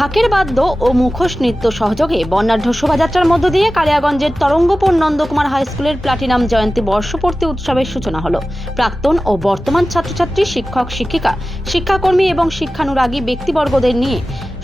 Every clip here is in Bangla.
ঢাকের বাদ্য ও মুখোশ নৃত্য সহযোগে বর্ণাঢ্য শোভাযাত্রার মধ্য দিয়ে কালিয়াগঞ্জের তরঙ্গপুর নন্দকুমার হাই স্কুলের প্লাটিনাম জয়ন্তী বর্ষপূর্তি উৎসবের সূচনা হল। প্রাক্তন ও বর্তমান ছাত্রছাত্রী, শিক্ষক, শিক্ষিকা, শিক্ষাকর্মী এবং শিক্ষানুরাগী ব্যক্তিবর্গদের নিয়ে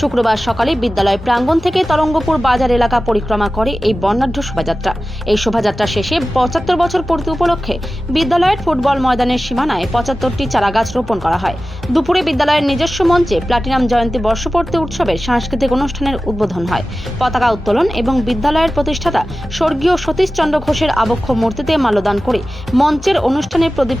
শুক্রবার সকালে বিদ্যালয় প্রাঙ্গণ থেকে তরঙ্গপুর বাজার এলাকা পরিক্রমা করে এই বর্ণাঢ্য শোভাযাত্রা। এই শোভাযাত্রা শেষে পঁচাত্তর বছর পূর্তি উপলক্ষে বিদ্যালয়ের ফুটবল ময়দানের সীমানায় পঁচাত্তরটি চারাগাছ রোপণ করা হয়। দুপুরে বিদ্যালয়ের নিজস্ব মঞ্চে প্লাটিনাম জয়ন্তী বর্ষপূর্তি উৎসবের সাংস্কৃতিক অনুষ্ঠানের উদ্বোধন হয়। পতাকা উত্তোলন এবং বিদ্যালয়ের প্রতিষ্ঠাতা স্বর্গীয় সতীশচন্দ্র ঘোষের আবক্ষ মূর্তিতে মাল্যদান করে মঞ্চের অনুষ্ঠানে প্রদীপ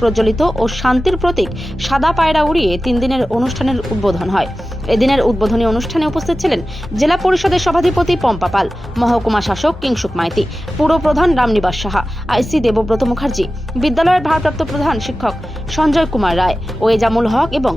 প্রজ্বলিত ও শান্তির প্রতীক সাদা পায়রা উড়িয়ে তিন দিনের অনুষ্ঠানের উদ্বোধন হয়। এদিনের উদ্বোধনী অনুষ্ঠানে উপস্থিত ছিলেন জেলা পরিষদের সভাধিপতি পম্পা পাল, মহকুমা শাসক কিংসুক মাইতি, পুর প্রধান রামনিবাস সাহা, আইসি দেবব্রত মুখার্জি, বিদ্যালয়ের ভারপ্রাপ্ত প্রধান শিক্ষক সঞ্জয় কুমার রায় ও এজামুল হক এবং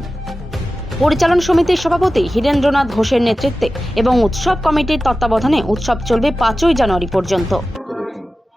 পরিচালন সমিতির সভাপতি হীরেন্দ্রনাথ ঘোষের নেতৃত্বে এবং উৎসব কমিটির তত্ত্বাবধানে উৎসব চলবে পাঁচই জানুয়ারি পর্যন্ত।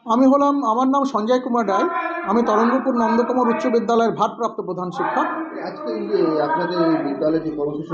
আমি হলাম আমার নাম সঞ্জয় কুমার রায়। আমি তরঙ্গপুর নন্দকুমার উচ্চ বিদ্যালয়ের ভারপ্রাপ্ত প্রধান শিক্ষক। আজকে আপনাদের বিদ্যালয়ে যে কর্মসূচি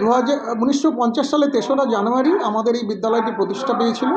দু হাজার উনিশশো পঞ্চাশ সালে তেসরা জানুয়ারি আমাদের এই বিদ্যালয়টি প্রতিষ্ঠা পেয়েছিল।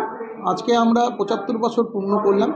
আজকে আমরা পঁচাত্তর বছর পূর্ণ করলাম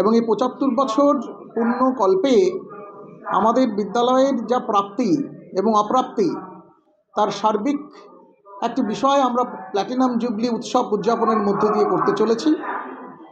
এবং এই পঁচাত্তর বছর পূর্ণ কল্পে আমাদের বিদ্যালয়ের যা প্রাপ্তি এবং অপ্রাপ্তি তার সার্বিক একটি বিষয় আমরা প্ল্যাটিনাম জুবলি উৎসব উদযাপনের মধ্য দিয়ে করতে চলেছি।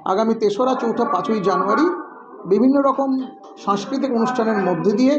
আগামী তেসরা, চৌঠা, পাঁচই জানুয়ারি বিভিন্ন রকম সাংস্কৃতিক অনুষ্ঠানের মধ্যে দিয়ে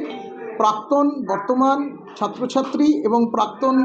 প্রাক্তন, বর্তমান ছাত্রছাত্রী এবং প্রাক্তন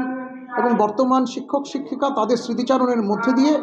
এবং বর্তমান শিক্ষক, শিক্ষিকা তাদের স্মৃতিচারণের মধ্যে দিয়ে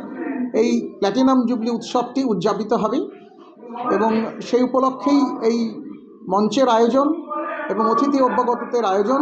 এই প্ল্যাটিনাম জুবলি উৎসবটি উদযাপিত হবে এবং সেই উপলক্ষেই এই মঞ্চের আয়োজন এবং অতিথি অভ্যাগতের আয়োজন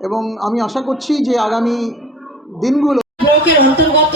এবং আমি আশা করছি যে আগামী দিনগুলো ব্লকের অন্তর্গত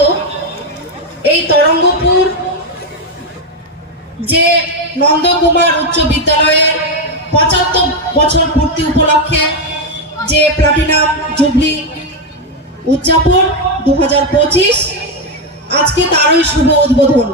এই তরঙ্গপুর যে নন্দকুমার উচ্চ বিদ্যালয়ে পঁচাত্তর বছর পূর্তি উপলক্ষে যে প্লাটিনাম জুবলি উদযাপন দু আজকে তারই শুভ উদ্বোধন।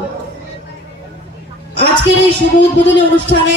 আজকের এই শুভ উদ্বোধনী অনুষ্ঠানে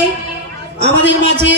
আমাদের মাঝে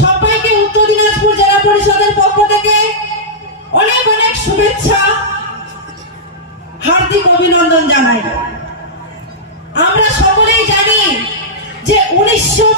সবাইকে উত্তর দিনাজপুর জেলা পরিষদের পক্ষ থেকে যে উনিশশো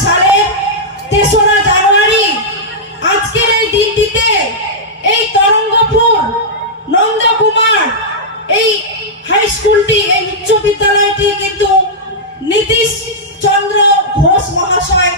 সালে তেসরা জানুয়ারি আজকের এই দিনটিতে এই তরঙ্গপুর নন্দকুমার এই হাই স্কুলটি এই উচ্চ বিদ্যালয়টি কিন্তু নীতিশ চন্দ্র ঘোষ মহাশয়